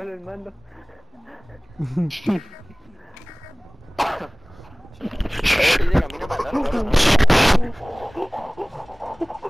el mando.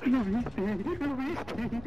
Lo viste, lo viste.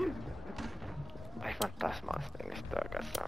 Hay fantasmas en esta casa.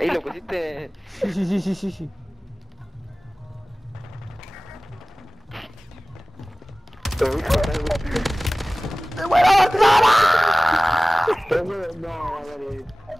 Ey, lo pusiste. Sí, sí, sí, sí, sí, sí. No, vale.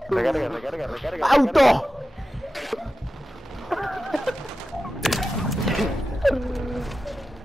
Recarga, recarga, recarga. ¡Auto!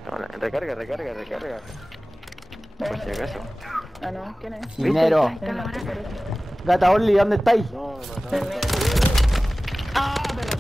No, recarga, recarga, recarga. Por si acaso. Ah, no, ¿quién es? Dinero. Gata Orly, ¿dónde estáis? No, no, no.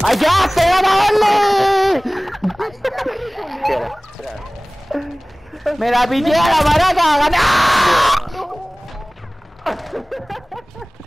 ¡Allá se Gata Orly! ¡Me la pillé a la maraca! ¡Ganá!